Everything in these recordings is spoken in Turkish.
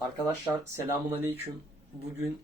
Arkadaşlar selamun aleyküm. Bugün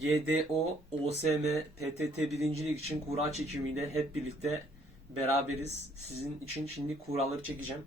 YDO, OSM, PTT 1. Lig için kura çekimiyle hep birlikte beraberiz. Sizin için şimdi kuraları çekeceğim.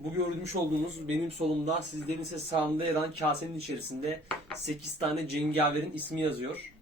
Bu görmüş olduğunuz benim solumda sizlerin ise sağında yer alan kasenin içerisinde 8 tane cengaverin ismi yazıyor.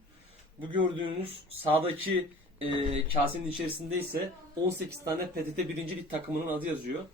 Bu gördüğünüz sağdaki e, kasenin içerisinde ise 18 tane PTT 1. Lig takımının adı yazıyor.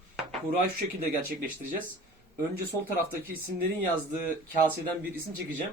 Kurayı şu şekilde gerçekleştireceğiz. Önce sol taraftaki isimlerin yazdığı kaseden bir isim çekeceğim.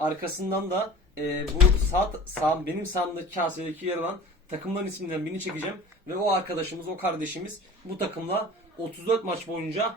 Arkasından da e, bu sağ, sağ benim sağımdaki kasedeki yer alan takımların isminden birini çekeceğim. Ve o arkadaşımız, o kardeşimiz bu takımla 34 maç boyunca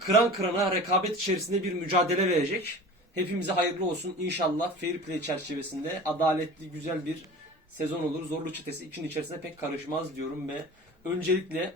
kıran kırana rekabet içerisinde bir mücadele verecek. Hepimize hayırlı olsun. İnşallah fair play çerçevesinde adaletli güzel bir sezon olur. Zorlu çetesi için içerisine pek karışmaz diyorum ve öncelikle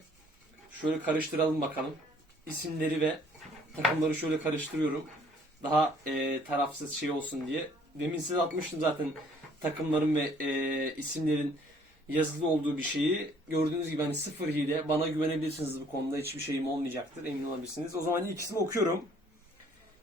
şöyle karıştıralım bakalım. İsimleri ve takımları şöyle karıştırıyorum. Daha e, tarafsız şey olsun diye. Demin size atmıştım zaten takımların ve e, isimlerin yazılı olduğu bir şeyi. Gördüğünüz gibi hani sıfır hile. Bana güvenebilirsiniz bu konuda. Hiçbir şeyim olmayacaktır. Emin olabilirsiniz. O zaman ilk ismi okuyorum.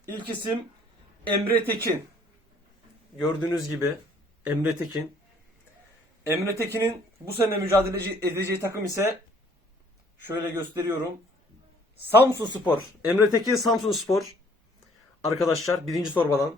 İlk isim Emre Tekin. Gördüğünüz gibi Emre Tekin. Emre Tekin'in bu sene mücadele edeceği takım ise şöyle gösteriyorum. Samsun Spor. Emre Tekin Samsun Spor. Arkadaşlar birinci torbadan.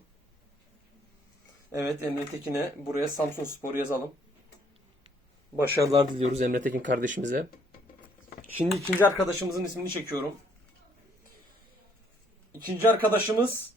Evet Emre Tekin'e buraya Samsun Spor yazalım. Başarılar diliyoruz Emre Tekin kardeşimize. Şimdi ikinci arkadaşımızın ismini çekiyorum. İkinci arkadaşımız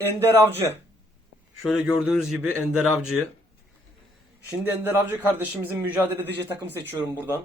Ender Avcı. Şöyle gördüğünüz gibi Ender Avcı. Şimdi Ender Avcı kardeşimizin mücadele edeceği takım seçiyorum buradan.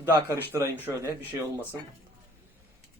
Bir daha karıştırayım şöyle bir şey olmasın.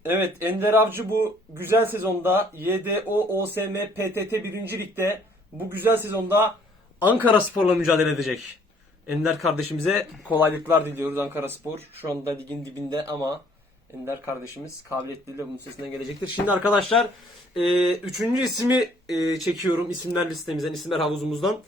Evet Ender Avcı bu güzel sezonda YDO, OSM, PTT 1. Lig'de bu güzel sezonda Ankara Spor'la mücadele edecek. Ender kardeşimize kolaylıklar diliyoruz Ankara Spor. Şu anda ligin dibinde ama Ender kardeşimiz kabiliyetliyle bunun üstesinden gelecektir. Şimdi arkadaşlar e, üçüncü ismi e, çekiyorum isimler listemizden, isimler havuzumuzdan.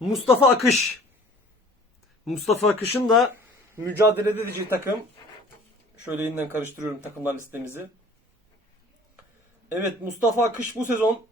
Mustafa Akış. Mustafa Akış'ın da mücadele edeceği takım. Şöyle yeniden karıştırıyorum takımlar listemizi. Evet Mustafa Akış bu sezon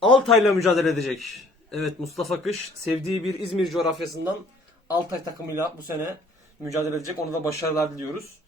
Altay'la mücadele edecek. Evet Mustafa Akış sevdiği bir İzmir coğrafyasından Altay takımıyla bu sene mücadele edecek. Ona da başarılar diliyoruz.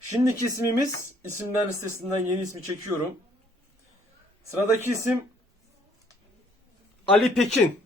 Şimdiki ismimiz isimler listesinden yeni ismi çekiyorum. Sıradaki isim Ali Pekin.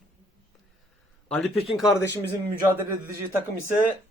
Ali Pekin kardeşimizin mücadele edeceği takım ise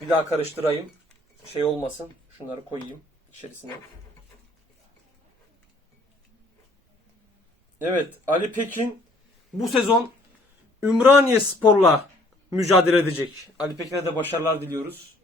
bir daha karıştırayım. Şey olmasın. Şunları koyayım içerisine. Evet Ali Pekin bu sezon Ümraniye Spor'la mücadele edecek. Ali Pekin'e de başarılar diliyoruz.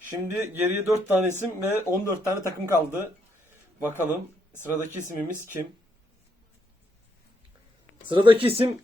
Şimdi geriye 4 tane isim ve 14 tane takım kaldı. Bakalım sıradaki isimimiz kim? Sıradaki isim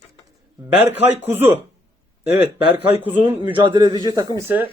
Berkay Kuzu. Evet Berkay Kuzu'nun mücadele edeceği takım ise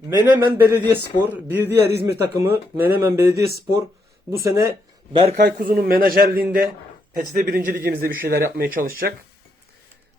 Menemen Belediyespor. Bir diğer İzmir takımı Menemen Belediyespor. Bu sene Berkay Kuzu'nun menajerliğinde PTT 1. Ligimizde bir şeyler yapmaya çalışacak.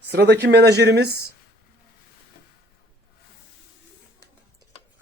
Sıradaki menajerimiz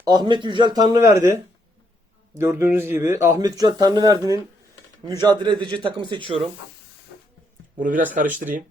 Ahmet Yücel Tanrıverdi. Gördüğünüz gibi Ahmet Yücel Tanrıverdi'nin mücadele edeceği takımı seçiyorum. Bunu biraz karıştırayım.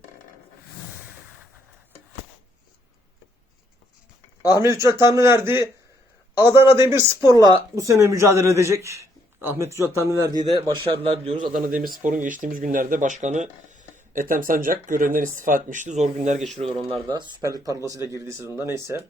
Ahmet Yücel Tanrıverdi Adana Demirspor'la bu sene mücadele edecek. Ahmet Yücel Tanrıverdi'ye de başarılar diliyoruz. Adana Demirspor'un geçtiğimiz günlerde başkanı Ethem Sancak görevinden istifa etmişti. Zor günler geçiriyorlar onlar da. Süper Lig parolasıyla girdiği sezonda neyse.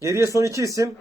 Geriye son iki isim.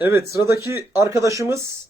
Evet sıradaki arkadaşımız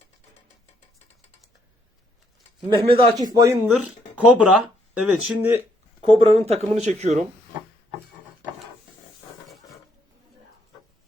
Mehmet Akif Bayındır. Kobra. Evet şimdi Kobra'nın takımını çekiyorum.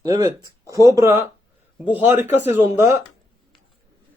Evet Kobra bu harika sezonda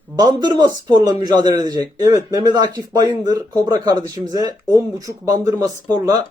Bandırma Spor'la mücadele edecek. Evet Mehmet Akif Bayındır Kobra kardeşimize 10.5 Bandırma Spor'la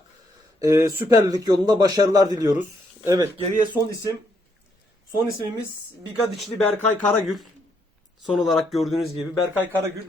e, Süper Lig yolunda başarılar diliyoruz. Evet geriye son isim. Son ismimiz Bigadiçli Berkay Karagül. Son olarak gördüğünüz gibi Berkay Karagül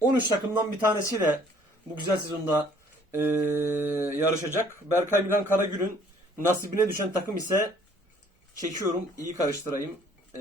13 takımdan bir tanesiyle bu güzel sezonda e, yarışacak. Berkay Milan Karagül'ün nasibine düşen takım ise çekiyorum. iyi karıştırayım. E,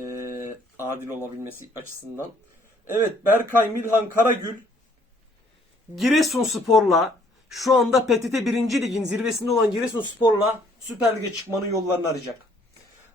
adil olabilmesi açısından. Evet Berkay Milhan Karagül Giresunspor'la şu anda PTT 1. Lig'in zirvesinde olan Giresunspor'la Süper Lig'e çıkmanın yollarını arayacak.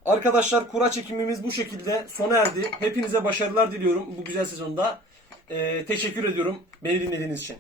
Arkadaşlar kura çekimimiz bu şekilde sona erdi. Hepinize başarılar diliyorum bu güzel sezonda. Ee, teşekkür ediyorum beni dinlediğiniz için.